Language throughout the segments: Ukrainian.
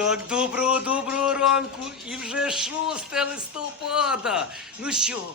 Так, доброго, доброго ранку. І вже 6 листопада. Ну що,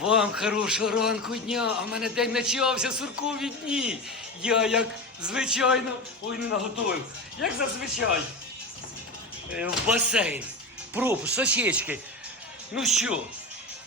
вам хорошого ранку дня, а в мене день почався суркові дні. Я, як звичайно, ой, не наготовив, як зазвичай, е, в басейн, пропуск, сосечки. Ну що,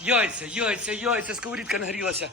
яйця, яйця, яйця, сковорідка нагрілася.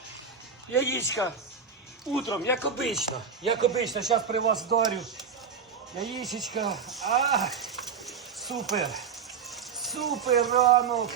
Яєчка утром, як обично, як обично, зараз при вас вдарю. Яєчечка. А, супер. Супер ранок.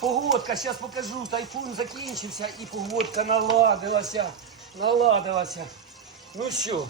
Погодка, зараз покажу. Тайфун закінчився і погодка наладилася. Наладилася. Ну що,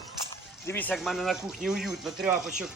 дивіться, як в мене на кухні уютно, тряпочок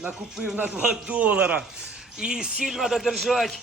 накупив на 2 долара. І сіль треба держати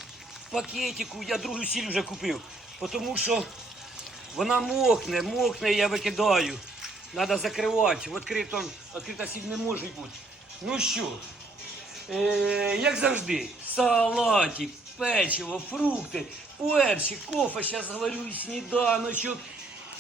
в пакетику. Я другу сіль вже купив. Тому що вона мокне, мокне, я викидаю. Треба закривати. В відкритому, відкрита сіль не може бути. Ну що, е, як завжди, салатик, печиво, фрукти, перчик, кофе, зараз говорю, і сніданочок.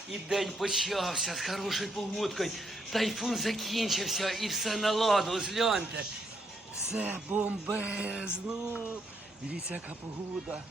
І день почався з хорошою погодкою. Тайфун закінчився і все наладилось, гляньте. Все бомбезно. Дивіться, яка погода.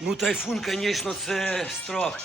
Ну, тайфун, звісно, це страх.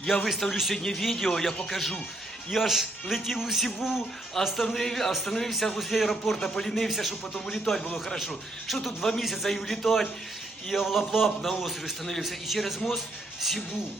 Я виставлю сьогодні відео, я покажу. Я ж летів у Сіву, а останов- а остановився возле аеропорту, полінився, щоб потім улітати було хорошо. Що тут два місяці і улітати? І я в Лап-Лап на острові становився. І через мост Сіву.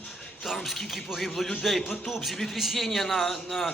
Там скільки погибло людей, потоп, землетрясіння на, на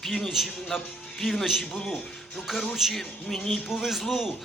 північі, на півночі було. Ну, коротше, мені повезло.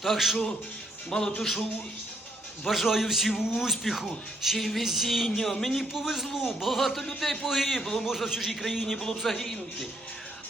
Так що, мало то, що Бажаю всім успіху, ще й везіння. Мені повезло, багато людей погибло, можна в чужій країні було б загинути.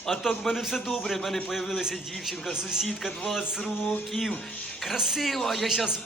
А так в мене все добре. В мене з'явилася дівчинка, сусідка 20 років. Красива. Я зараз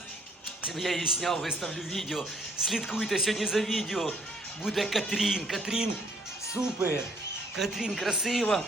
я її зняв, виставлю відео. Слідкуйте сьогодні за відео. Буде Катрін. Катрін супер. Катрін красива.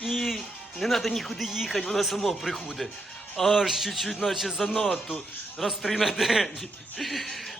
І не треба нікуди їхати, вона сама приходить. Аж чуть-чуть, наче занадто, раз три на день.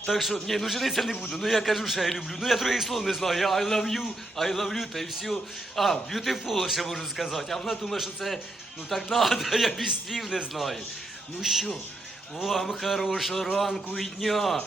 Так що, ні, ну жениться не буду. Ну я кажу, що я люблю. Ну я других слов не знаю. Я I love you, I love you, та й все. А, beautiful ще можу сказати. А вона думає, що це ну так надо, я без не знаю. Ну що, вам хорошого ранку і дня.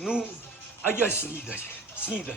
Ну, а я снідать, снідать.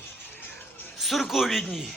Суркові дні,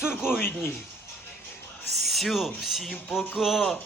суркові дні. Все, всім пока.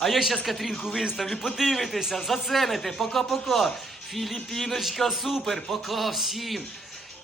А я зараз Катрінку виставлю, подивитеся, зацените, пока-пока. Філіпіночка супер, пока всім.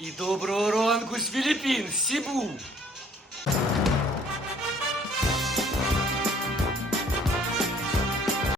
І доброго ранку з Філіппін, Сібу.